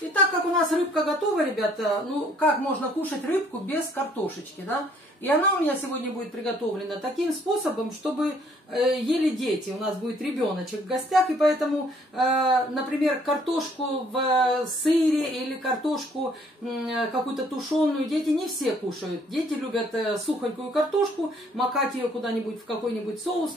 И так как у нас рыбка готова, ребята, ну как можно кушать рыбку без картошечки, да? И она у меня сегодня будет приготовлена таким способом, чтобы э, ели дети. У нас будет ребеночек в гостях, и поэтому, э, например, картошку в э, сыре или картошку э, какую-то тушеную дети не все кушают. Дети любят э, сухонькую картошку, макать ее куда-нибудь в какой-нибудь соус,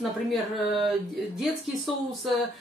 например, э, детский соус э,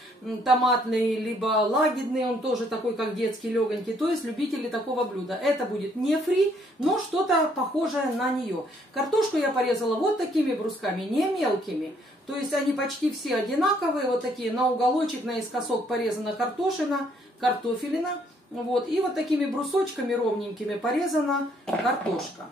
томатный, либо лагидный, он тоже такой, как детский, легонький. То есть любители такого блюда. Это будет не фри, но что-то похожее на нее. Картошку я порезала вот такими брусками, не мелкими. То есть они почти все одинаковые, вот такие на уголочек, наискосок порезана картошина, картофелина. Вот, и вот такими брусочками ровненькими порезана картошка.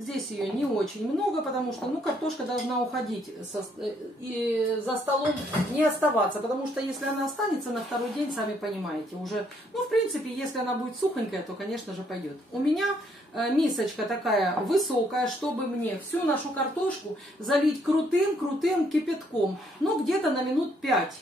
Здесь ее не очень много, потому что ну, картошка должна уходить со, э, и за столом не оставаться, потому что если она останется на второй день, сами понимаете, уже, ну, в принципе, если она будет сухонькая, то, конечно же, пойдет. У меня э, мисочка такая высокая, чтобы мне всю нашу картошку залить крутым-крутым кипятком, ну, где-то на минут 5.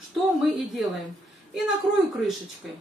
Что мы и делаем. И накрою крышечкой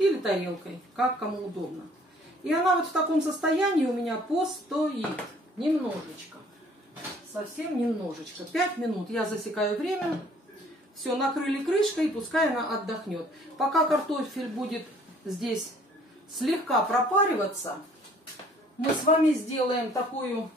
или тарелкой, как кому удобно. И она вот в таком состоянии у меня постоит. Немножечко. Совсем немножечко. Пять минут я засекаю время. Все, накрыли крышкой, пускай она отдохнет. Пока картофель будет здесь слегка пропариваться, мы с вами сделаем такую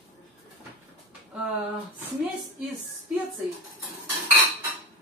э, смесь из специй.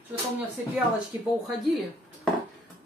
Что-то у меня все пиалочки поуходили.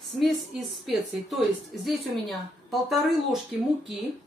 Смесь из специй. То есть здесь у меня полторы ложки муки,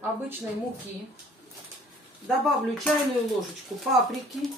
обычной муки. Добавлю чайную ложечку паприки.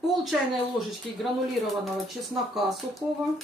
Пол чайной ложечки гранулированного чеснока сухого.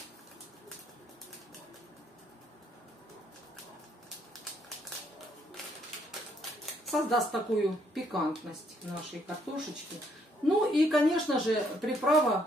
Создаст такую пикантность нашей картошечки. Ну и, конечно же, приправа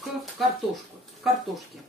к картошку, картошке.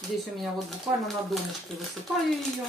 Здесь у меня вот буквально на донышке высыпаю ее.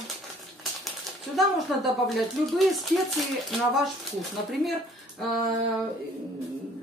Сюда можно добавлять любые специи на ваш вкус. Например,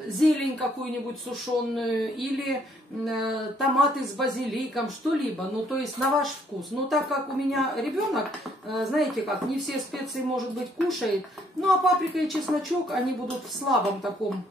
зелень какую-нибудь сушеную или э, томаты с базиликом, что-либо. Ну, то есть на ваш вкус. Но так как у меня ребенок, э, знаете как, не все специи, может быть, кушает. Ну, а паприка и чесночок, они будут в слабом таком,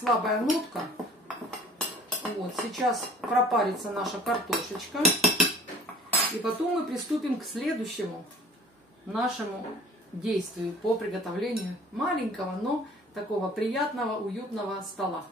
слабая нотка. Вот, сейчас пропарится наша картошечка. И потом мы приступим к следующему нашему действию по приготовлению маленького, но такого приятного, уютного стола.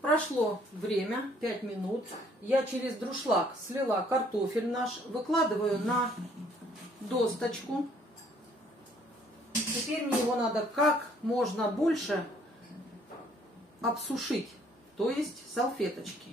Прошло время, 5 минут. Я через друшлаг слила картофель наш, выкладываю на досточку. Теперь мне его надо как можно больше обсушить, то есть салфеточки.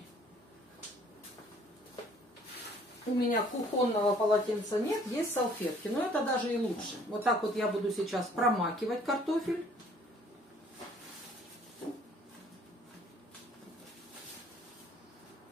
У меня кухонного полотенца нет, есть салфетки. Но это даже и лучше. Вот так вот я буду сейчас промакивать картофель.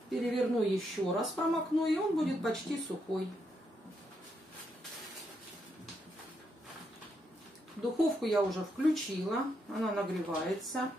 Переверну еще раз, промокну, и он будет почти сухой. Духовку я уже включила, она нагревается.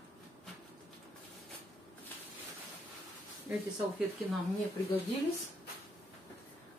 Эти салфетки нам не пригодились.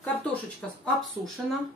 Картошечка обсушена.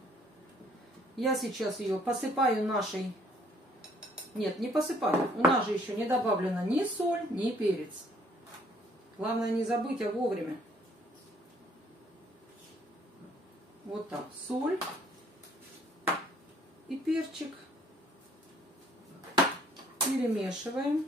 Я сейчас ее посыпаю нашей... Нет, не посыпаю. У нас же еще не добавлена ни соль, ни перец. Главное не забыть, а вовремя. Вот так. Соль и перчик. Перемешиваем.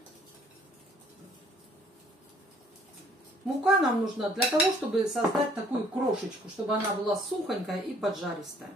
Мука нам нужна для того, чтобы создать такую крошечку, чтобы она была сухонькая и поджаристая.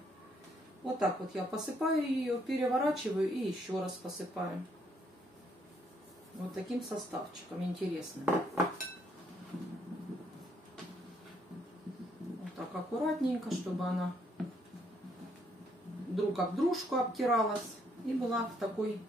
Вот так вот я посыпаю ее, переворачиваю и еще раз посыпаю. Вот таким составчиком интересным. Вот так аккуратненько, чтобы она друг об дружку обтиралась и была в такой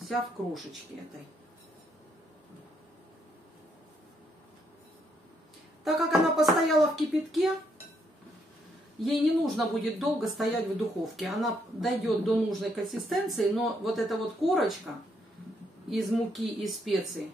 вся в крошечке этой. Так как она постояла в кипятке, ей не нужно будет долго стоять в духовке. Она дойдет до нужной консистенции, но вот эта вот корочка из муки и специй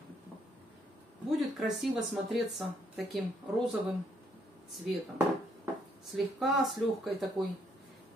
будет красиво смотреться таким розовым цветом. Слегка с легкой такой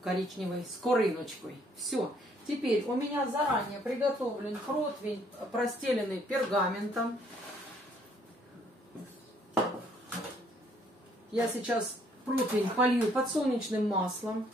коричневой скорыночкой. Все. Теперь у меня заранее приготовлен противень, простеленный пергаментом. Я сейчас противень полью подсолнечным маслом.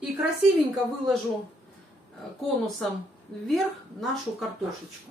И красивенько выложу э, конусом вверх нашу картошечку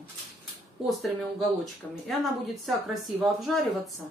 острыми уголочками. И она будет вся красиво обжариваться.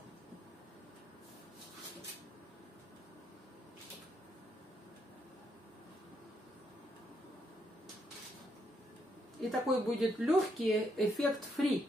И такой будет легкий эффект фри,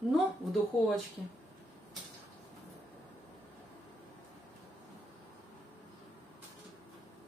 но в духовочке.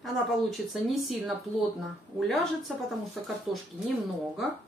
Она получится не сильно плотно уляжется, потому что картошки немного.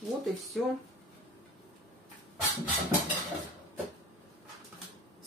Вот и все.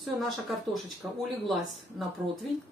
Все, наша картошечка улеглась на противень.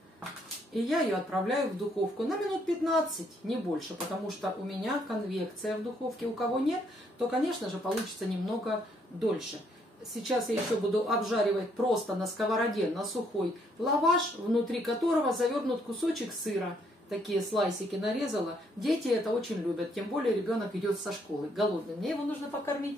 И я ее отправляю в духовку на минут 15, не больше, потому что у меня конвекция в духовке. У кого нет, то, конечно же, получится немного дольше. Сейчас я еще буду обжаривать просто на сковороде, на сухой лаваш, внутри которого завернут кусочек сыра. Такие слайсики нарезала. Дети это очень любят, тем более ребенок идет со школы голодный. Мне его нужно покормить.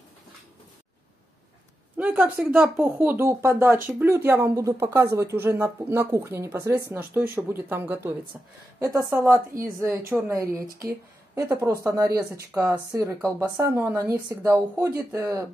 Ну и как всегда по ходу подачи блюд я вам буду показывать уже на, на кухне непосредственно, что еще будет там готовиться. Это салат из э, черной редьки. Это просто нарезочка сыра и колбаса, но она не всегда уходит, э,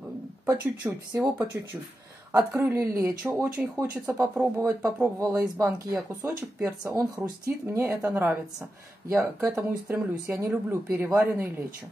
по чуть-чуть, всего по чуть-чуть. Открыли лечо, очень хочется попробовать. Попробовала из банки я кусочек перца, он хрустит, мне это нравится. Я к этому и стремлюсь, я не люблю переваренный лечо.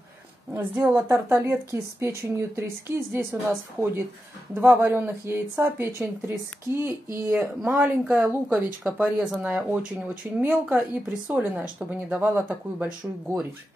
Сделала тарталетки с печенью трески. Здесь у нас входит два вареных яйца, печень трески и маленькая луковичка, порезанная очень-очень мелко и присоленная, чтобы не давала такую большую горечь.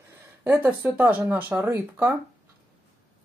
Это все та же наша рыбка.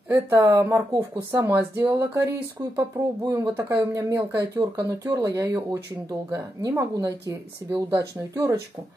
Это морковку сама сделала корейскую, попробуем. Вот такая у меня мелкая терка, но терла я ее очень долго. Не могу найти себе удачную терочку.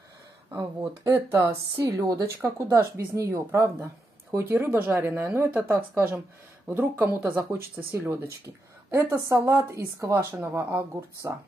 Вот. Это селедочка, куда ж без нее, правда? Хоть и рыба жареная, но это, так скажем, вдруг кому-то захочется селедочки. Это салат из квашеного огурца.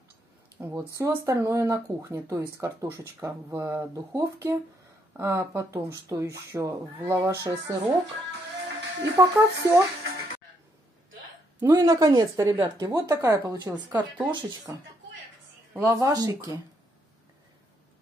Вот, все остальное на кухне, то есть картошечка в духовке, а потом что еще, в лаваше сырок. И пока все. Ну и наконец-то, ребятки, вот такая получилась картошечка, лавашики.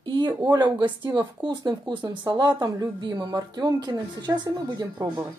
И Оля угостила вкусным-вкусным салатом, любимым Артемкиным. Сейчас и мы будем пробовать.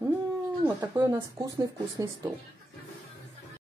М -м -м, вот такой у нас вкусный-вкусный стол.